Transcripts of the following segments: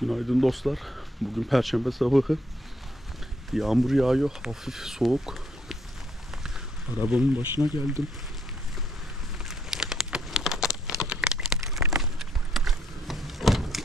Günaydın dostlar. Bugün perşembe sabahı. Yağmur yağıyor. Hafif soğuk. Arabamın başına geldim.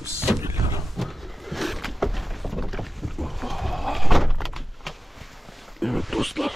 Bismillahirrahmanirrahim. Evet dostlar.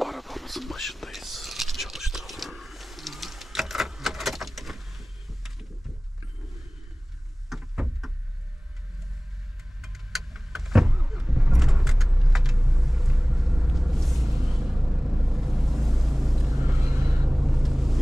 Arabamızın başındayız. Çalıştıralım.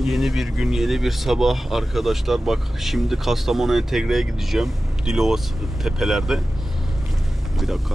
Yeni bir gün, yeni bir sabah arkadaşlar. Bak şimdi Kastamonu Entegre'ye gideceğim. Dilovası tepelerde. Bir dakika.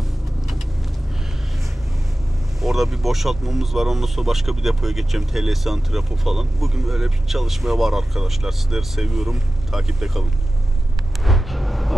Orada bir boşaltmamız var. Ondan sonra başka bir depoya geçeceğim. TLS Antrapo falan. Bugün böyle bir çalışmaya var arkadaşlar. Sizleri seviyorum. Takipte kalın.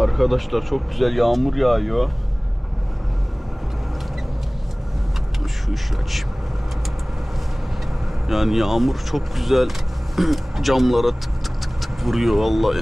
Arkadaşlar çok güzel yağmur yağıyor. Şu işi açayım. Yani yağmur çok güzel camlara tık tık tık tık vuruyor vallahi.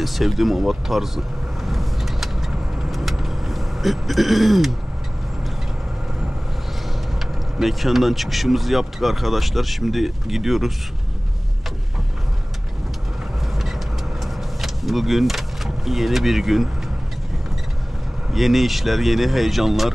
En sevdiğim hava tarzı. Mekandan çıkışımızı yaptık arkadaşlar. Şimdi gidiyoruz. Bugün yeni bir gün. Yeni işler, yeni heyecanlar.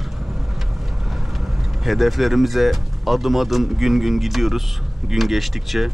Hedeflerimize adım adım gün gün gidiyoruz. Gün geçtikçe.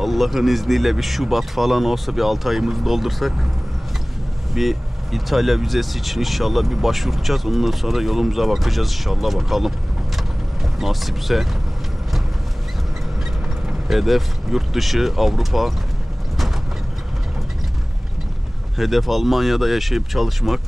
Allah'ın izniyle bir Şubat falan olsa bir 6 ayımızı doldursak bir İtalya vizesi için inşallah bir başvuracağız. Ondan sonra yolumuza bakacağız inşallah bakalım. Nasipse hedef yurt dışı Avrupa hedef Almanya'da yaşayıp çalışmak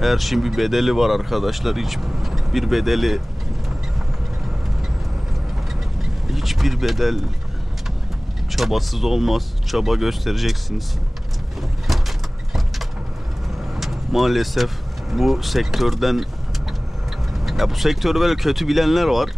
her şeyin bir bedeli var arkadaşlar hiç bir bedeli hiçbir bedel çabasız olmaz. Çaba göstereceksiniz. Maalesef bu sektörden ya bu sektörü böyle kötü bilenler var.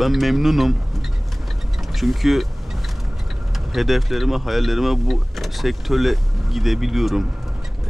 Ben memnunum. Çünkü hedeflerime, hayallerime bu sektörle gidebiliyorum.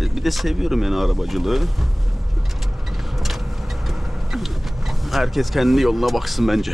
E, Bir de seviyorum yani arabacılığı. Herkes kendi yoluna baksın bence.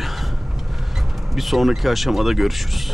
Bir sonraki aşamada görüşürüz.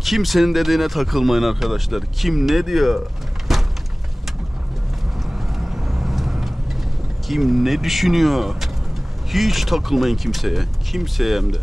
Kimsenin dediğine takılmayın arkadaşlar. Kim ne diyor? Kim ne düşünüyor? Hiç takılmayın kimseye. Kimseye hem de.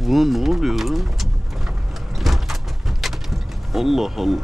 Buna ne oluyor lan? Allah Allah.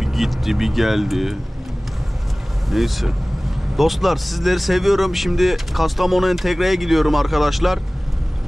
Bir gitti bir geldi. Neyse. Dostlar sizleri seviyorum. Şimdi Kastamonu Entegre'ye gidiyorum arkadaşlar.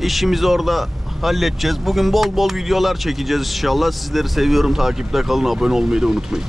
İşimizi orada halledeceğiz. Bugün bol bol videolar çekeceğiz inşallah. Sizleri seviyorum. Takipte kalın. Abone olmayı da unutmayın.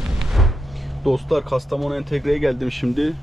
Dostlar Kastamonu Entegre'ye geldim şimdi.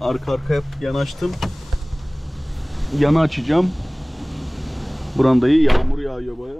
Arka arkaya yanaştım. Yana açacağım. Brandayı yağmur yağıyor baya.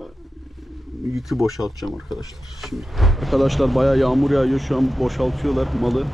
Yükü boşaltacağım arkadaşlar şimdi. Arkadaşlar baya yağmur yağıyor şu an boşaltıyorlar malı.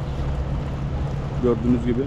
Gördüğünüz gibi.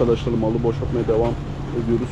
Arkadaşlar malı boşaltmaya devam ediyoruz.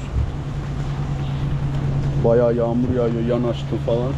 Bayağı yağmur yağıyor, yan açtım falan.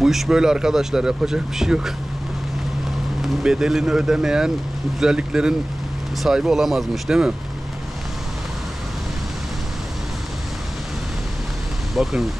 Bu iş böyle arkadaşlar, yapacak bir şey yok. Bedelini ödemeyen güzelliklerin sahibi olamazmış değil mi? Bakın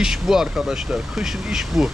iş bu arkadaşlar. Kışın iş bu.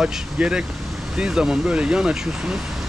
Aç gerektiği zaman böyle yan açıyorsunuz.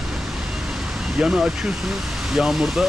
Yanı açıyorsunuz yağmurda.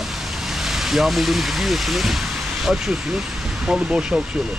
Yağmurluğunuzu giyiyorsunuz. Açıyorsunuz. Malı boşaltıyorlar.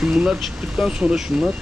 Şimdi bunlar çıktıktan sonra şunlar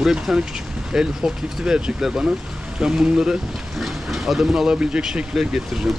buraya bir tane küçük el forklifti verecekler bana. Ben bunları adamın alabilecek şekle getireceğim.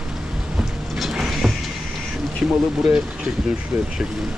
Şu iki malı buraya çekeceğim, şuraya çekeceğim.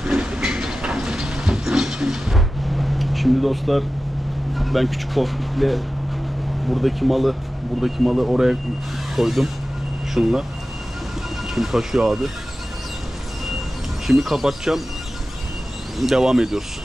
Şimdi dostlar ben küçük forkliftle buradaki malı buradaki malı oraya koydum şunla. Şimdi taşıyor abi. Şimdi kapatacağım. Devam ediyoruz.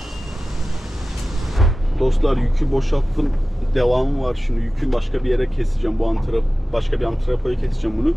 Dostlar yükü boşalttım. Devamı var şimdi. Yükü başka bir yere keseceğim. Bu antrap başka bir antrapoya keseceğim bunu.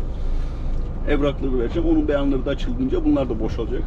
Evrakları vereceğim. Onun beyanları da açıldığınca bunlar da boşalacak.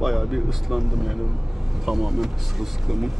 Bayağı bir ıslandım yani. Tamamen ıslıklamım.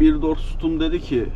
Bir dostum dedi ki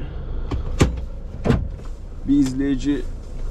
bir izleyici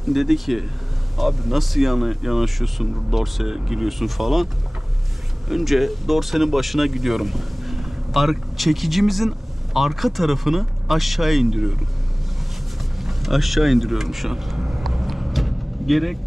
dedi ki abi nasıl yana, yanaşıyorsun Dorse'ye giriyorsun falan. Önce Dorse'nin başına gidiyorum. Ar- çekicimizin arka tarafını aşağıya indiriyorum. Aşağı indiriyorum şu an. Gerek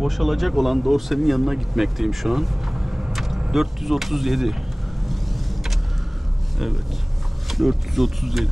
boşalacak olan Dorse'nin yanına gitmekteyim şu an. 437. Evet. 437.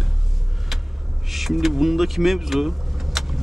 Şimdi bundaki mevzu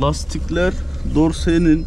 lastikler dorsenin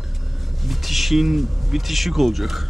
bitişin bitişik olacak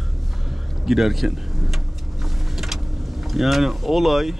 girerken. Yani olay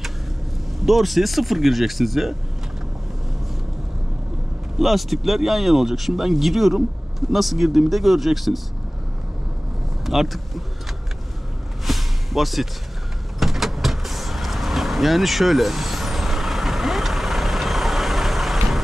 dorseye sıfır gireceksiniz ya. Lastikler yan yana olacak. Şimdi ben giriyorum. Nasıl girdiğimi de göreceksiniz. Artık basit. Yani şöyle.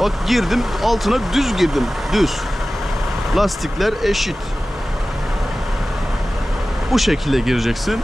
Bak girdim altına düz girdim. Düz. Lastikler eşit. Bu şekilde gireceksin.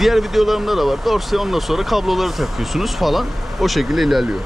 Diğer videolarımda da var. Dorsey ondan sonra kabloları takıyorsunuz falan. O şekilde ilerliyor.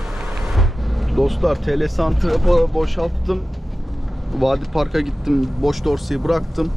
Dostlar TL Santrap'a boşalttım. Vadi Park'a gittim. Boş dorseyi bıraktım.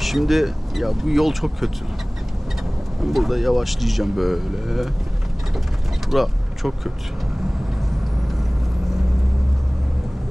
Şimdi ya bu yol çok kötü. Burada yavaşlayacağım böyle. Bura çok kötü.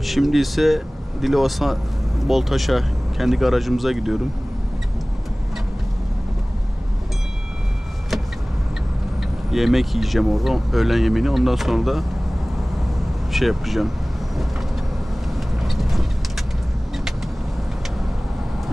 Şimdi ise Dilovasa Boltaş'a kendi garajımıza gidiyorum. Yemek yiyeceğim orada. Öğlen yemeğini. Ondan sonra da şey yapacağım.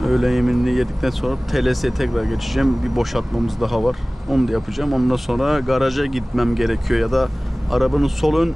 Öğlen yemeğini yedikten sonra TLS'ye tekrar geçeceğim. Bir boşaltmamız daha var. Onu da yapacağım. Ondan sonra garaja gitmem gerekiyor ya da arabanın sol ön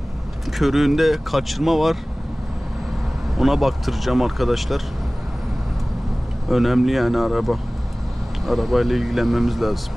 körüğünde kaçırma var. Ona baktıracağım arkadaşlar. Önemli yani araba. Arabayla ilgilenmemiz lazım.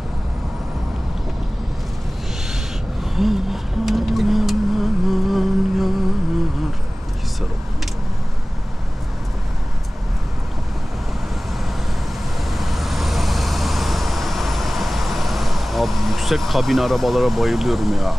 Abi yüksek kabin arabalara bayılıyorum ya.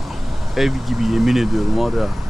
Ev gibi yemin ediyorum var ya.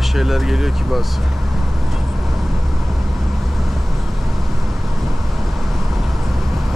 Öyle şeyler geliyor ki bazı.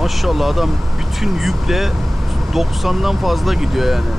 Maşallah adam bütün yükle 90'dan fazla gidiyor yani.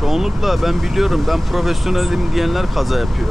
Çoğunlukla ben biliyorum ben profesyonelim diyenler kaza yapıyor.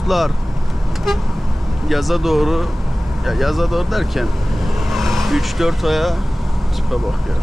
Dostlar yaza doğru ya yaza doğru derken 3-4 aya tipe bak ya.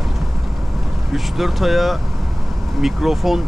3-4 aya mikrofon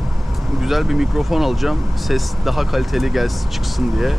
güzel bir mikrofon alacağım. Ses daha kaliteli gelsin çıksın diye.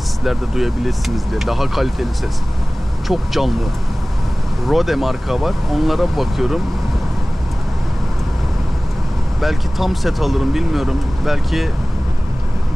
Sizler de duyabilirsiniz diye. Daha kaliteli ses. Çok canlı. Rode marka var. Onlara bakıyorum. Belki tam set alırım bilmiyorum. Belki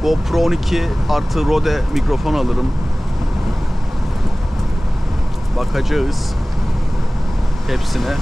GoPro 12 artı Rode mikrofon alırım. Bakacağız hepsine.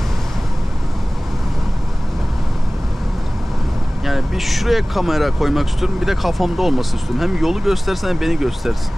Yani bir şuraya kamera koymak istiyorum. Bir de kafamda olmasını istiyorum. Hem yolu göstersin hem beni göstersin.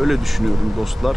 Öyle düşünüyorum dostlar.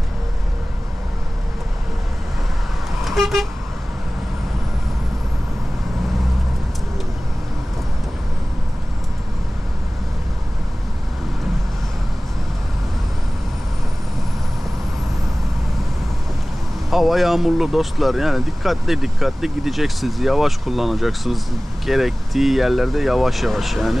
Hava yağmurlu dostlar yani dikkatli dikkatli gideceksiniz yavaş kullanacaksınız. Gerektiği yerlerde yavaş yavaş yani.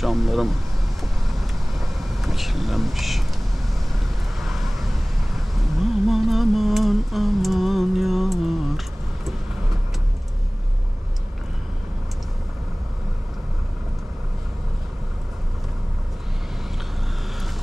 Camlarım kirlenmiş. Aman aman aman yar.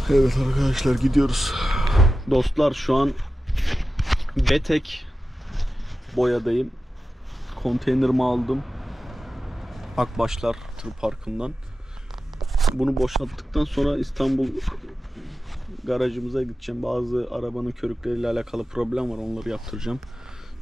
Evet arkadaşlar gidiyoruz. Dostlar şu an Betek boyadayım. Konteynerimi aldım. Akbaşlar Tır Parkı'ndan. Bunu boşalttıktan sonra İstanbul garajımıza gideceğim. Bazı arabanın körükleriyle alakalı problem var. Onları yaptıracağım.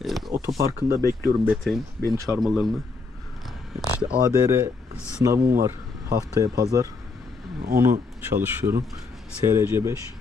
E, otoparkında bekliyorum Betek'in beni çağırmalarını. İşte ADR sınavım var haftaya pazar. Onu çalışıyorum. SRC 5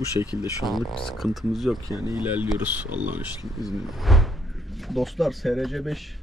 bu şekilde şu anlık sıkıntımız yok yani ilerliyoruz Allah'ın izniyle. Dostlar SRC 5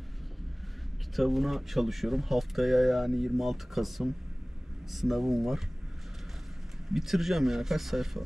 kitabına çalışıyorum. Haftaya yani 26 Kasım sınavım var. Bitireceğim yani kaç sayfa?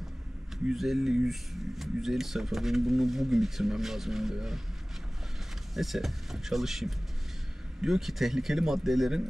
150 100 150 sayfa. Benim bunu bugün bitirmem lazım hem de ya. Neyse çalışayım. Diyor ki tehlikeli maddelerin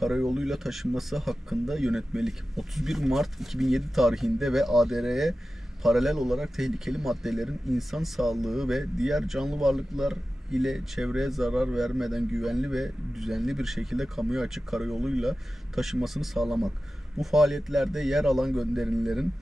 karayoluyla taşınması hakkında yönetmelik 31 Mart 2007 tarihinde ve ADR'ye paralel olarak tehlikeli maddelerin insan sağlığı ve diğer canlı varlıklar ile çevreye zarar vermeden güvenli ve düzenli bir şekilde kamuya açık karayoluyla taşınmasını sağlamak. Bu faaliyetlerde yer alan gönderilerin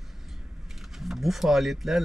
bu faaliyetler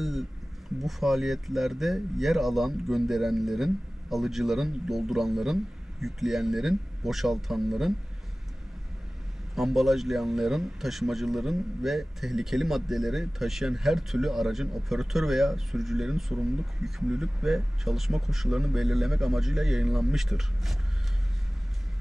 bu faaliyetlerde yer alan gönderenlerin, alıcıların, dolduranların, yükleyenlerin, boşaltanların, ambalajlayanların, taşımacıların ve tehlikeli maddeleri taşıyan her türlü aracın operatör veya sürücülerin sorumluluk, yükümlülük ve çalışma koşullarını belirlemek amacıyla yayınlanmıştır.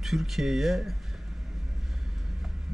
Türkiye'ye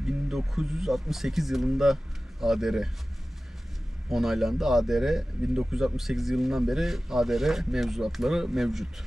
1968 yılında ADR onaylandı. ADR 1968 yılından beri ADR mevzuatları mevcut.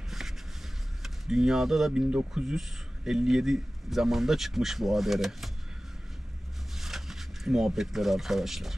Dünyada da 1957 zamanda çıkmış bu ADR muhabbetleri arkadaşlar.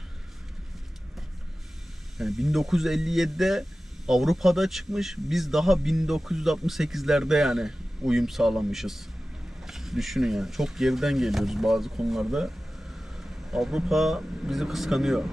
Yani 1957'de Avrupa'da çıkmış. Biz daha 1968'lerde yani uyum sağlamışız. Düşünün yani. Çok geriden geliyoruz bazı konularda. Avrupa bizi kıskanıyor.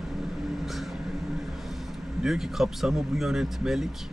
Diyor ki kapsamı bu yönetmelik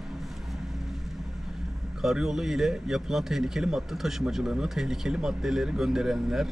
karayolu ile yapılan tehlikeli madde taşımacılarını tehlikeli maddeleri gönderenler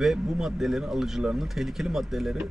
ve bu maddelerin alıcılarını tehlikeli maddeleri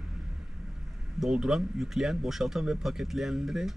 dolduran, yükleyen, boşaltan ve paketleyenleri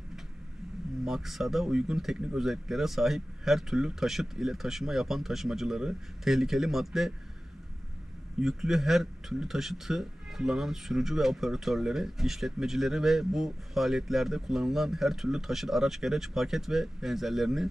maksada uygun teknik özelliklere sahip her türlü taşıt ile taşıma yapan taşımacıları, tehlikeli madde yüklü her türlü taşıtı kullanan sürücü ve operatörleri, işletmecileri ve bu faaliyetlerde kullanılan her türlü taşıt, araç, gereç, paket ve benzerlerini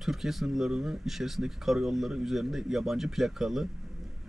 Türkiye sınırlarının içerisindeki karayolları üzerinde yabancı plakalı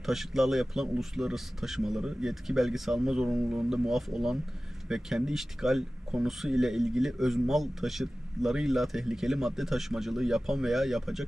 taşıtlarla yapılan uluslararası taşımaları, yetki belgesi alma zorunluluğunda muaf olan ve kendi iştikal konusu ile ilgili özmal taşıtlarıyla tehlikeli madde taşımacılığı yapan veya yapacak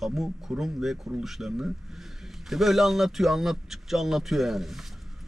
kamu, kurum ve kuruluşlarını işte böyle anlatıyor, anlattıkça anlatıyor yani.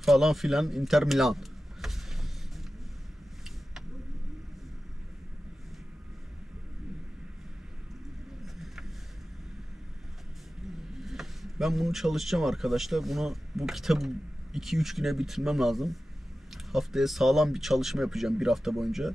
Falan filan Inter Milan. Ben bunu çalışacağım arkadaşlar. Bunu bu kitabı 2-3 güne bitirmem lazım. Haftaya sağlam bir çalışma yapacağım bir hafta boyunca.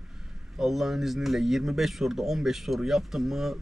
Allah'ın izniyle 25 soruda 15 soru yaptım mı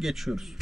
geçiyoruz.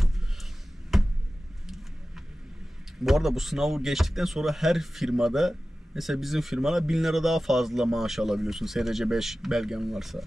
Bu arada bu sınavı geçtikten sonra her firmada mesela bizim firmada 1000 lira daha fazla maaş alabiliyorsun SRC 5 belgen varsa.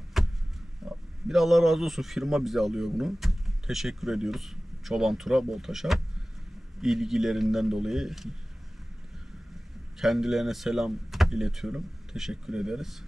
Bir Allah razı olsun firma bize alıyor bunu. Teşekkür ediyoruz. Çoban Tura Boltaş'a ilgilerinden dolayı kendilerine selam iletiyorum. Teşekkür ederiz.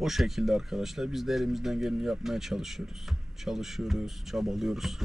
O şekilde arkadaşlar biz de elimizden geleni yapmaya çalışıyoruz. Çalışıyoruz, çabalıyoruz.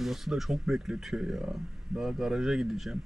Burası da çok bekletiyor ya. Daha garaja gideceğim.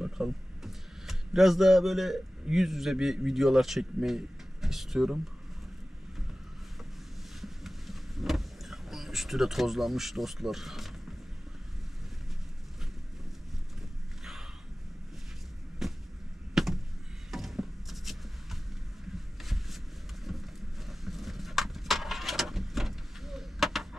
Bakalım. Biraz daha böyle yüz yüze bir videolar çekmeyi istiyorum. Üstü de tozlanmış dostlar.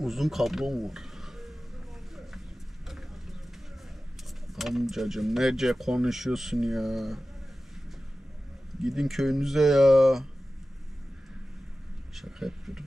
Uzun kablom var. Amcacım nece konuşuyorsun ya? Gidin köyünüze ya. Şaka yapıyorum.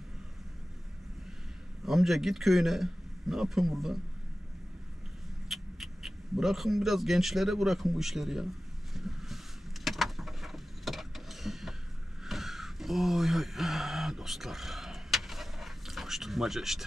Amca git köyüne. Ne yapıyorsun burada? Bırakın biraz gençlere bırakın bu işleri ya. Oy oy dostlar. Koşturmaca işte.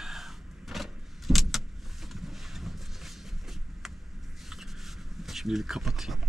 Şimdilik kapatayım.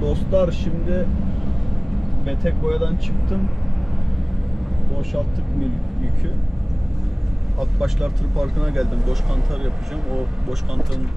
Dostlar şimdi Betek Boya'dan çıktım. Boşalttık yükü. Akbaşlar Tır Parkı'na geldim. Boş kantar yapacağım. O boş kantarın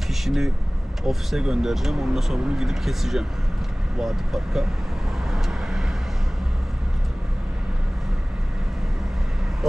fişini ofise göndereceğim. Ondan sonra bunu gidip keseceğim. Vadi Park'a.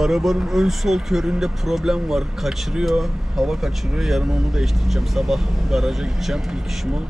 Arabanın ön sol köründe problem var. Kaçırıyor. Hava kaçırıyor. Yarın onu değiştireceğim. Sabah garaja gideceğim. İlk işim o.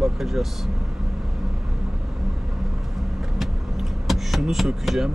Bakacağız. Şunu sökeceğim.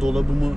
Dolabımı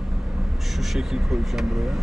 şu şekil koyacağım buraya.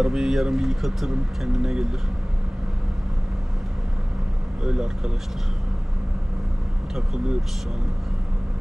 Arabayı yarın bir yıkatırım. Kendine gelir. Öyle arkadaşlar takılıyoruz şu an.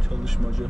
Çalışmaca.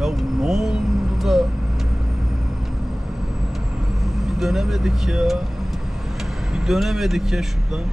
Ya ne oldu da bir dönemedik ya. Dönemedik ya şuradan.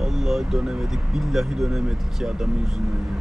Vallahi dönemedik. Billahi dönemedik ya adamın yüzünden ya.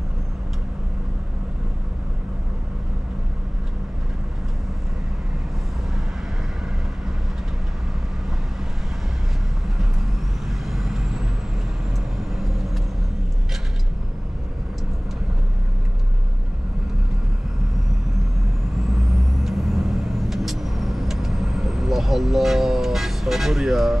Allah Allah sabır ya.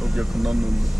Çok yakından döndü.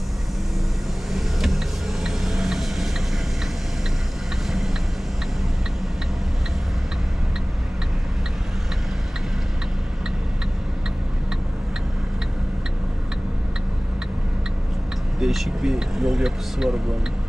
Değişik bir yol yapısı var buranın.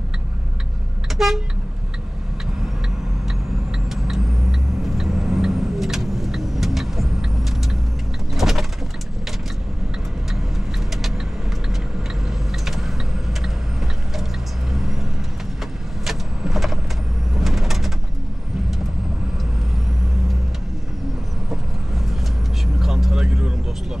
Şimdi Kantar'a giriyorum dostlar.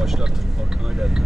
Başlar Türk Parkı'na geldim.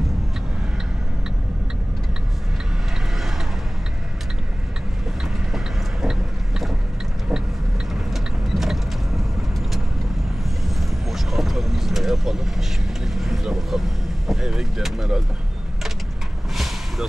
Boş kantarımızı da yapalım. Şimdi günümüze bakalım. Eve giderim herhalde.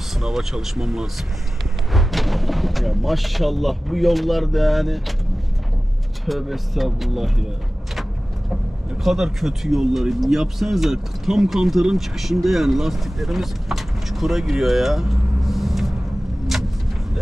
Sınava çalışmam lazım. Ya maşallah bu yollarda yani Tövbe estağfurullah ya. Ne kadar kötü yolları. Yapsanıza tam kantarın çıkışında yani lastiklerimiz çukura giriyor ya.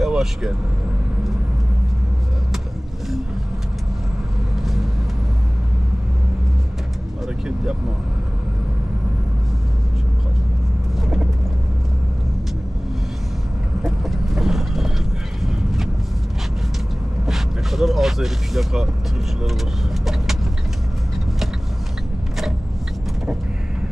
Yavaş gel.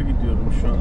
Gidiyorum şu an.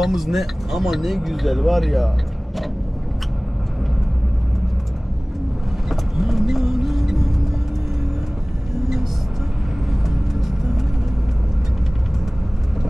Kafamız ne ama ne güzel var ya.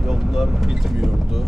Yollar bitmiyordu.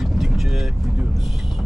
Bittikçe gidiyoruz.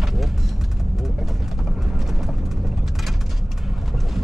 Hop hop.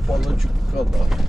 Balacık kadar.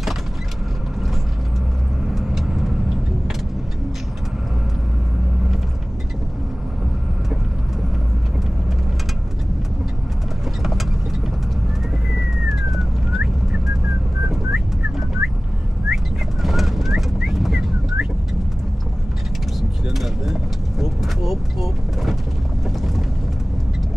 Bizimkiler nerede? Hop hop hop.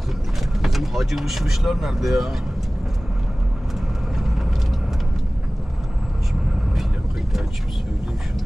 Bizim, bizim hacı vışvışlar nerede ya? Şimdi plakayı da açıp söyleyeyim şunu.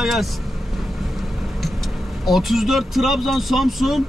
Kolay gelsin. 34 Trabzon Samsun.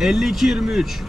Elli iki yirmi üç.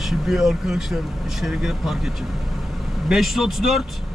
Şimdi arkadaşlar içeri girip park edeceğim. 534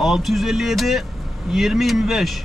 657 20 25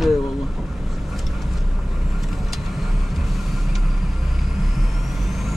Eyvallah.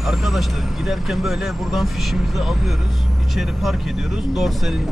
Arkadaşlar giderken böyle buradan fişimizi alıyoruz. içeri park ediyoruz. Dorse'nin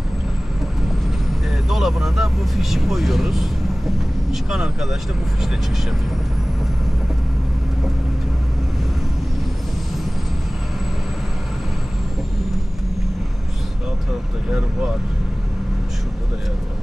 e, dolabına da bu fişi koyuyoruz. Çıkan arkadaş da bu fişle çıkış yapıyor. Sağ tarafta yer var. Şurada da yer var.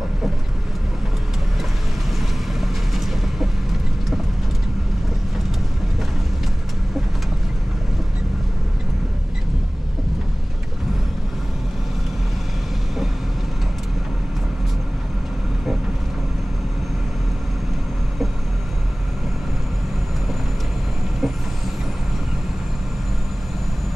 Bak.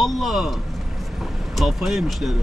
Valla kafa yemişler ya.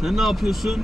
Sen ne yapıyorsun?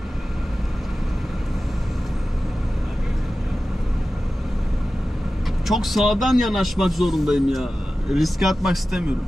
Çok sağdan yanaşmak zorundayım ya. Riske atmak istemiyorum.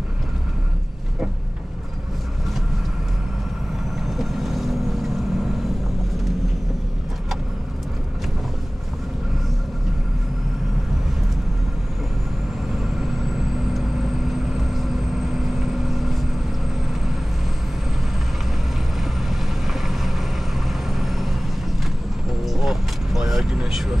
Oo, bayağı güneş var.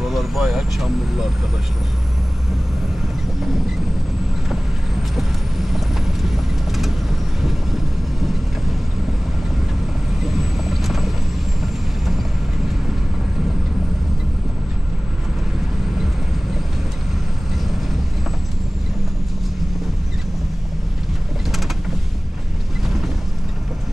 Buralar bayağı çamurlu arkadaşlar.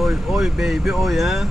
oy oy baby oy he.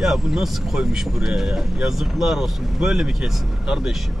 Ya bu nasıl koymuş buraya ya? Yazıklar olsun. Böyle mi kesilir kardeşim?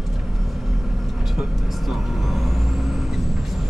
Tövbe estağfurullah.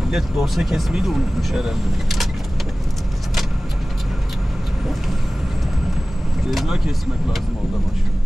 Millet dorse kesmeyi de unutmuş herhalde. Ceza kesmek lazım o zaman şu.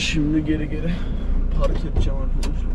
Şimdi geri geri park edeceğim arkadaşlar.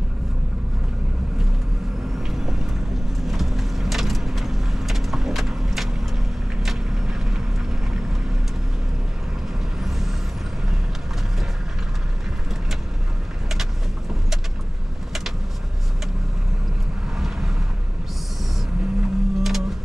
Bismillahirrahmanirrahim.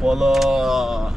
Hoppala.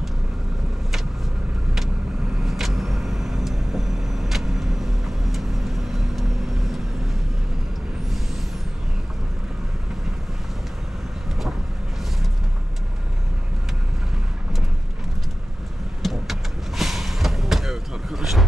Evet arkadaşlar.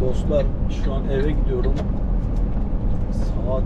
Dostlar şu an eve gidiyorum. Saat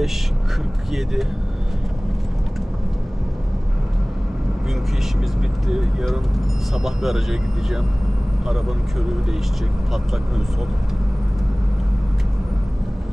5.47 Bugünkü işimiz bitti. Yarın sabah garaja gideceğim. Arabanın körüğü değişecek. Patlak ön sol.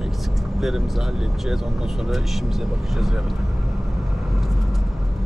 Eksikliklerimizi halledeceğiz. Ondan sonra işimize bakacağız yarın.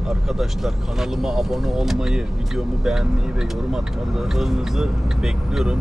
Arkadaşlar kanalıma abone olmayı, videomu beğenmeyi ve yorum atmalarınızı bekliyorum.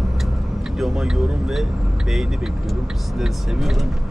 Videoma yorum ve beğeni bekliyorum. Sizleri seviyorum.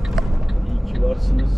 Varsınız.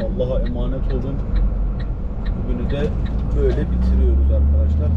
Allah'a emanet olun. Bugünü de böyle bitiriyoruz arkadaşlar.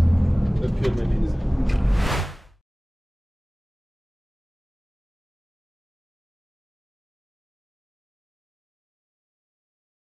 Öpüyorum hepinizi.